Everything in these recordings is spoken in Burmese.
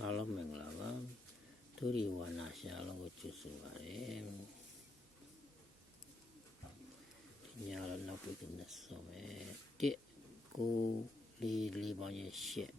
အားလုံးမင်္ဂလာပါသူရီဝါနာရှာလုံးကိုကျေးဇူးပါတယ်ဒီညတော့နောက်ပြီးတော့နဲ့ဆုံးမယ်တစ်ကိုလေးလေးပေါင်းရဲ့ရှစ်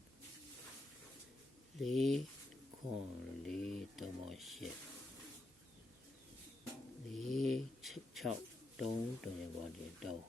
လေးခွန်လေးသုံးပေါင်းရှစ်လေး6 6တုံးတုံးရဲ့ပေါင်းဒီတုံး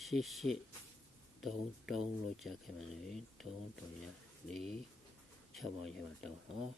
ရှစ်ရှစ်တုံးတုံးလို့ကြက်ခဲ့မယ်လေတုံးတုံးရလေး 6ပေါင်းရပါတော့နော်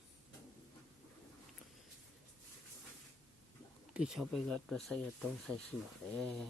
ဒီ6ပိတ်ကတစ်ဆက်ရ3ဆက်ရှိပါတယ်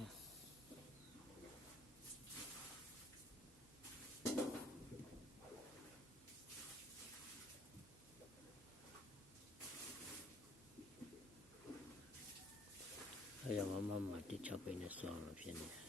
အဲရမမမဒီ6ပိတ်နဲ့ဆောင်းလို့ဖြစ်နေတယ်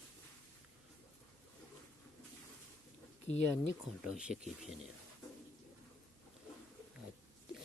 ဒီရနိခွန်တော့ရှိခိဖြစ်နေတာ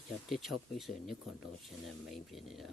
ကြောင့်တစ်ချောက်ပိတ်ဆိုရင်ညွန့်ခွန်တော်ရှင်နဲ့မိန်ဖြစ်နေတာ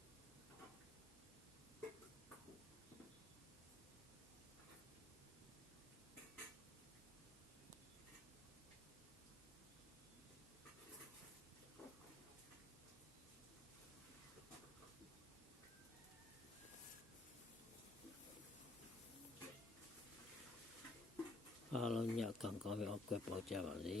အားလုံးညကံကောင်းရောက်ွက်ပေါ်ကြပါစေ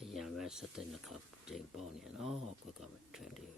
အရာပဲစတဲ့နှခပ်တင်ပေါ်နေနော်ကွက်ကမထွန်းတယ်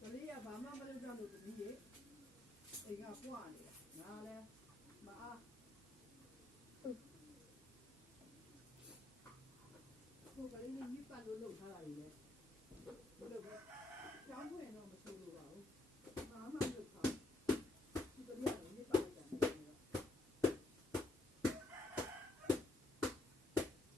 ကလေးကဘာမှမလုပ်ကြလို့တမီးရေအိမ်ကပွားနေတာငါလည်းမအားဟိုကလေးကညစ် ပတ်လို့လုပ်ထားတာလေဘယ်လိုပဲ